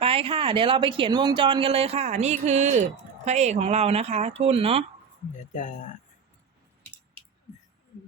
ไปค่ะ เดี๋ยวเราไปเขียนวงจรกันเลยค่ะ นี่คือพระเอกของเรานะคะ ทุนเนาะเดี๋ยวจะ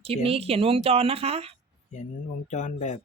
คลิปนี้เขียนวงจรนะคะ เขียนวงจรแบบ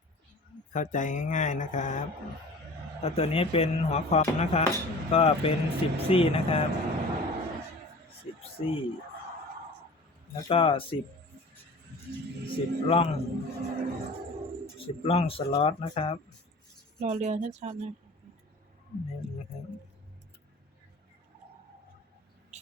เข้าใจง่าย ๆนะครับก็ตัวนี้เป็นหัวคอมนะครับ ก็เป็นสิบซี่นะครับสิบซี่แล้วก็สิบสิบล่องสิบล่องสล็อตนะครับ รอเรือชัดๆนะนี่ นะครับโอเค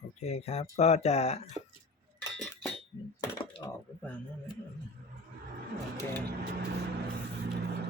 โอเคครับก็จะออกหรือเปล่านะโอเค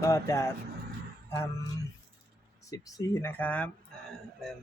ก็จะทำสิบซี่นะครับอ่าเริ่ม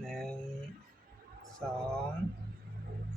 หนึ่งสอง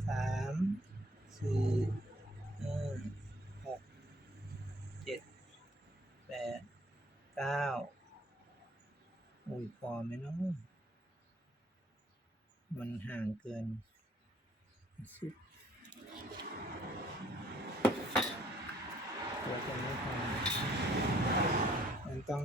สามสี่ห้าหกเจ็ดแปด เก้าอุ้ยพอไหมเนาะมันห่างเกินสิตัวจะไม่พอมันต้อง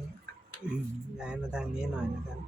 ย้ายมาทางนี้หน่อยนะครับ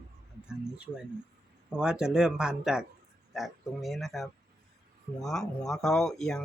ทางนี้ช่วยหน่อยเพราะว่าจะเริ่มพันจากจากตรงนี้นะครับ หัวหัวเขาเอียง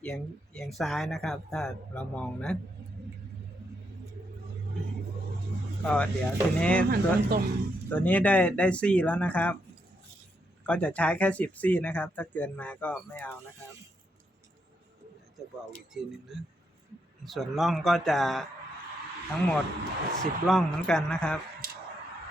เอียงเอียงซ้ายนะครับ ถ้าเรามองนะ ก็เดี๋ยวทีนี้หันตัวตรงตัวนี้ได้ได้ซี่แล้วนะครับ ก็จะใช้แค่สิบซี่นะครับ ถ้าเกินมาก็ไม่เอานะครับ จะบอกอีกทีหนึ่งนะส่วนร่องก็จะทั้งหมดสิบร่องเหมือนกันนะครับ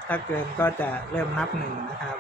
ถ้าเกินก็จะเริ่มนับหนึ่งนะครับ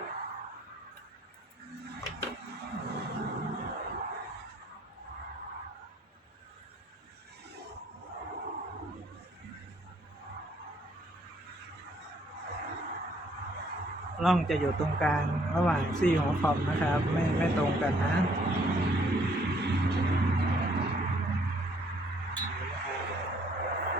ร่องจะอยู่ตรงกลางระหว่างซี่หัวคอมนะครับ ไม่ไม่ตรงกันนะ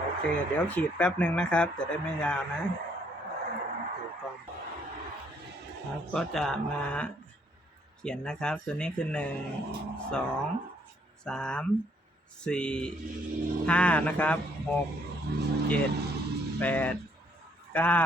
โอเค เดี๋ยวขีดแป๊บหนึ่งนะครับ จะได้ไม่ยาวนะถูกต้องครับก็จะมาเขียนนะครับ ตัวนี้คือหนึ่งสองสามสี่ห้านะครับหกเจ็ดแปด เก้า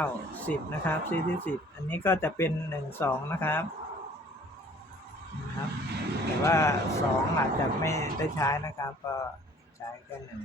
สิบนะครับซี่ที่สิบอันนี้ก็จะเป็นหนึ่งสองนะครับนะครับ แต่ว่าสองอาจจะไม่ได้ใช้นะครับ ก็ใช้แค่หนึ่ง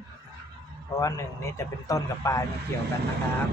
เพราะว่าหนึ่งนี้จะเป็นต้นกับปลายมันเกี่ยวกันนะครับ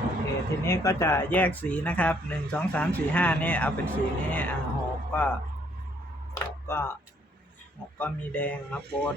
โอเคทีนี้ก็จะแยกสีนะครับหนึ่งสองสามสี่ห้านี่เอาเป็นสีนี้อ่าหกก็หกก็หกก็มีแดงมาปน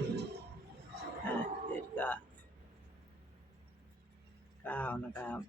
อ่าเจ็ดก็ เก้านะครับ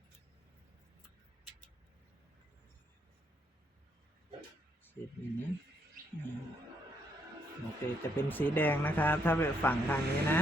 สิบนี่นะอืมโอเค จะเป็นสีแดงนะครับ ถ้าเป็นฝั่งทางนี้นะ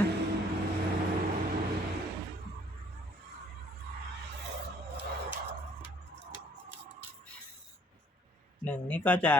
หนึ่งนี่ก็จะ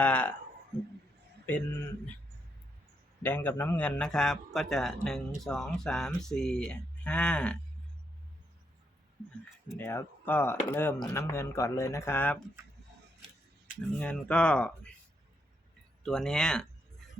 เป็นแดงกับน้ำเงินนะครับ ก็จะหนึ่งสองสามสี่ห้า เดี๋ยวก็เริ่มน้ำเงินก่อนเลยนะครับ น้ำเงินก็ ตัวเนี้ย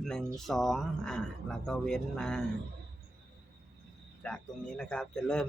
หนึ่งสองอะแล้วก็เว้นมา จากตรงนี้นะครับ จะเริ่ม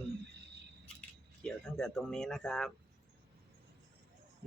เกี่ยวตั้งแต่ตรงนี้นะครับ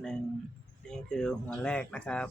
หนึ่งนี่คือหัวแรกนะครับ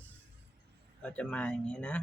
ก็จะมาอย่างนี้นะ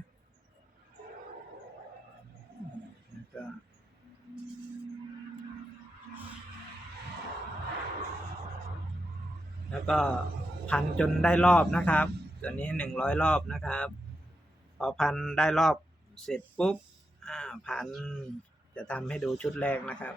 แล้วก็ แล้วก็พันจนได้รอบนะครับ ตัวนี้หนึ่งร้อยรอบนะครับ พอพันได้รอบเสร็จปุ๊บอ่าพันจะทำให้ดูชุดแรกนะครับ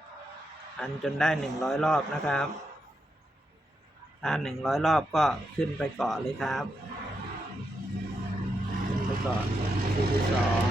พันจนได้หนึ่งร้อยรอบนะครับถ้าหนึ่งร้อยรอบก็ขึ้นไปเกาะเลยครับ ขึ้นไปเกาะที่ที่สอง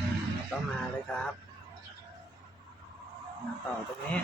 อ่าแล้วก็มาเลยครับ มาต่อตรงนี้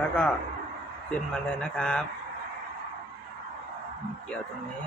แล้วก็ขึ้นมาเลยนะครับ เกี่ยวตรงนี้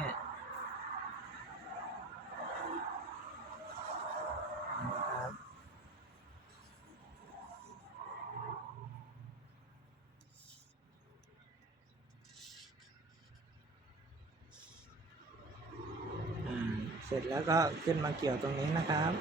เสร็จแล้วก็ขึ้นมาเกี่ยวตรงนี้นะครับ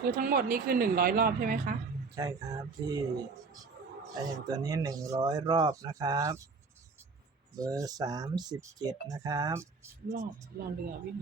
คือทั้งหมดนี้คือหนึ่งร้อยรอบใช่ไหมคะ ใช่ครับที่ อย่างตัวนี้หนึ่งร้อยรอบนะครับ เบอร์สามสิบเจ็ดนะครับรอบรอเรือวิ่ง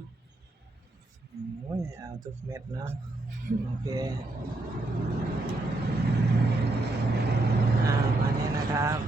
โอ้ยเอาทุกเม็ดเนาะโอเคอ่ามานี่นะครับ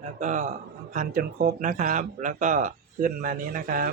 แล้วก็พันจนครบนะครับ แล้วก็ขึ้นมานี้นะครับ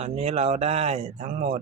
อนนี้เราได้ทั้งหมด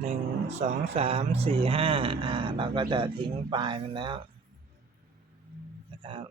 หนึ่งสองสามสี่ห้าอ่า เราก็จะทิ้งปลายมันแล้วนะครับ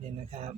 นี่นะครับ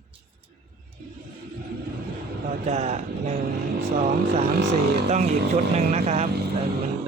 ก็จะหนึ่งสองสามสี่ต้องอีกชุดหนึ่งนะครับ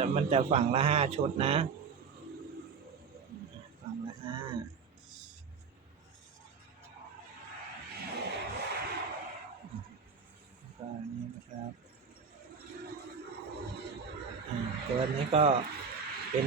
แต่มันจะฝั่งละห้าชุดนะ ฝั่งละห้าก็นี่นะครับ อ่า ตัวนี้ก็เป็น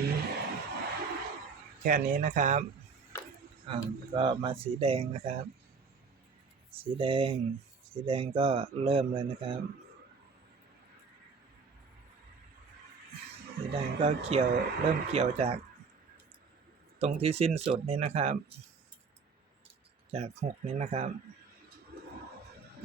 แค่นี้นะครับ อ่า ก็มาสีแดงนะครับ สีแดง สีแดงก็เริ่มเลยนะครับ สีแดงก็เกี่ยวเริ่มเกี่ยวจาก ตรงที่สิ้นสุดนี้นะครับ จากหกนี้นะครับ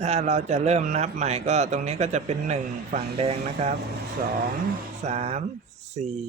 ถ้าเราจะเริ่มนับใหม่ก็ตรงนี้ก็จะเป็นหนึ่งฝั่งแดงนะครับสองสามสี่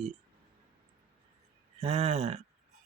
ห้า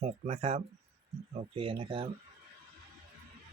หกนะครับ โอเคนะครับ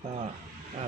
ก็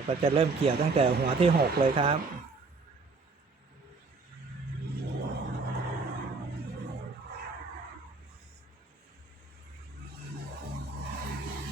ก็จะเริ่มเกี่ยวตั้งแต่หัวที่หกเลยครับ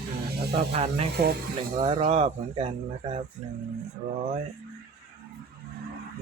อ่าแล้ว ก็พันให้ครบหนึ่งร้อยรอบเหมือนกันนะครับหนึ่งร้อย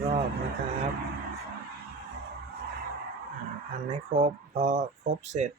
รอบนะครับพันให้ครบพอครบเสร็จ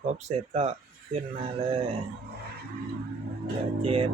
ครบเสร็จก็ขึ้นมาเลยเดี๋ยวเจ็ด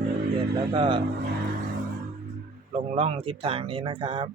เดี๋ยวเจ็ดแล้วก็ลงล่องทิศทางนี้นะครับ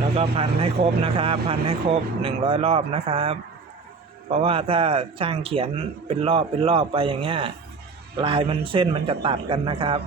แล้วก็พันให้ครบนะครับ พันให้ครบหนึ่งร้อยรอบนะครับ เพราะว่าถ้าช่างเขียนเป็นรอบเป็นรอบไปอย่างเงี้ยลายมันเส้นมันจะตัดกันนะครับ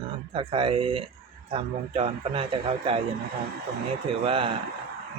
นะถ้าใครทำวงจรก็น่าจะเข้าใจอยู่นะครับ ตรงนี้ถือว่า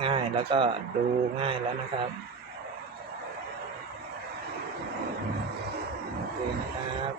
ง่ายแล้วก็ดูง่ายแล้วนะครับ โอเคนะครับ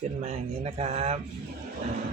ขึ้นมาอย่างนี้นะครับ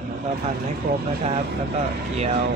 แล้วก็พันให้ครบนะครับ แล้วก็เกี่ยว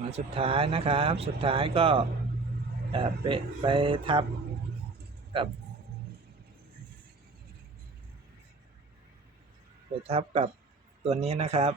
มาสุดท้ายนะครับ สุดท้ายก็จะไปไปทับกับ ไปทับกับตัวนี้นะครับ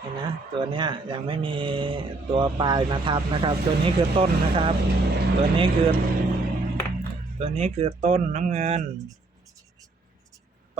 เห็นนะตัวเนี้ยยังไม่มีตัวปลายมาทับนะครับ ตัวนี้คือต้นนะครับ ตัวนี้คือ ตัวนี้คือต้นน้ำเงิน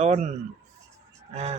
ต้นอ่า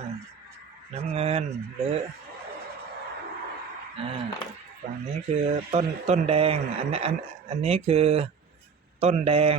น้ำเงินหรืออ่าฝั่งนี้คือต้นต้นแดงอันนี้อันอันนี้คือต้นแดง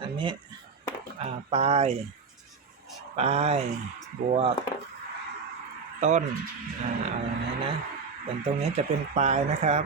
อันนี้อ่าปลาย ปลายบวก ต้นอ่าเอาอย่างนี้นะส่วนตรงนี้จะเป็นปลายนะครับ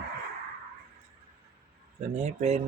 ตัวนี้เป็น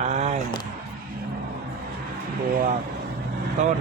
ปลาย บวกต้น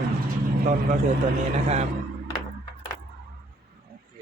ต้นก็คือตัวนี้นะครับ โอเค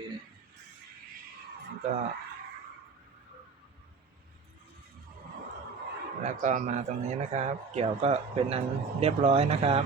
ก็แล้วก็มาตรงนี้นะครับ เกี่ยวก็เป็นอันเรียบร้อยนะครับ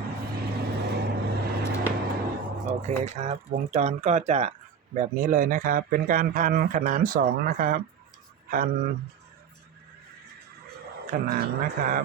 โอเคครับ วงจรก็จะแบบนี้เลยนะครับ เป็นการพันขนานสองนะครับ พัน ขนานนะครับ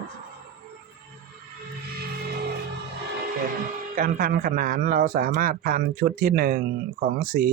การพันขนานเราสามารถพันชุดที่หนึ่งของสี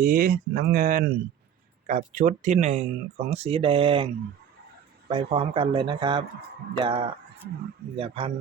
น้ำเงิน กับชุดที่หนึ่งของสีแดง ไปพร้อมกันเลยนะครับ อย่าอย่าพัน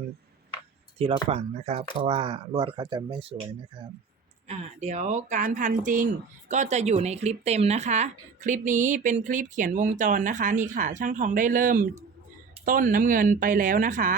ทีละฝั่งนะครับ เพราะว่าลวดเขาจะไม่สวยนะครับ อ่าเดี๋ยวการพันจริงก็จะอยู่ในคลิปเต็มนะคะ คลิปนี้เป็นคลิปเขียนวงจรนะคะ นี่ค่ะช่างทองได้เริ่มต้นน้ำเงินไปแล้วนะคะ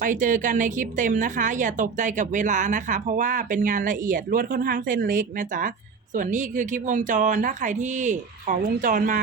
ไปเจอกันในคลิปเต็มนะคะ อย่าตกใจกับเวลานะคะ เพราะว่าเป็นงานละเอียดลวดค่อนข้างเส้นเล็กนะจ๊ะส่วนนี้คือคลิปวงจรถ้าใครที่ขอวงจรมา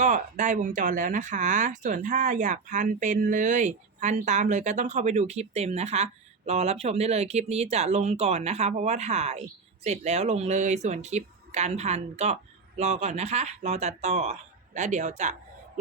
ก็ได้วงจรแล้วนะคะ ส่วนถ้าอยากพันเป็นเลย พันตามเลยก็ต้องเข้าไปดูคลิปเต็มนะคะ รอรับชมได้เลยคลิปนี้จะลงก่อนนะคะ เพราะว่าถ่ายเสร็จแล้วลงเลยส่วนคลิปการพันก็รอก่อนนะคะ รอตัดต่อ แล้วเดี๋ยวจะ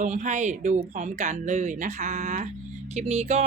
ลงให้ดูพร้อมกันเลยนะคะ คลิปนี้ก็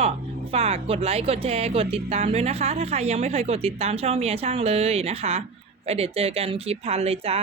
ฝากกดไลค์กดแชร์กดติดตามด้วยนะคะ ถ้าใครยังไม่เคยกดติดตามช่องเมียช่างเลยนะคะ ไปเดี๋ยวเจอกันคลิปพันเลยจ้า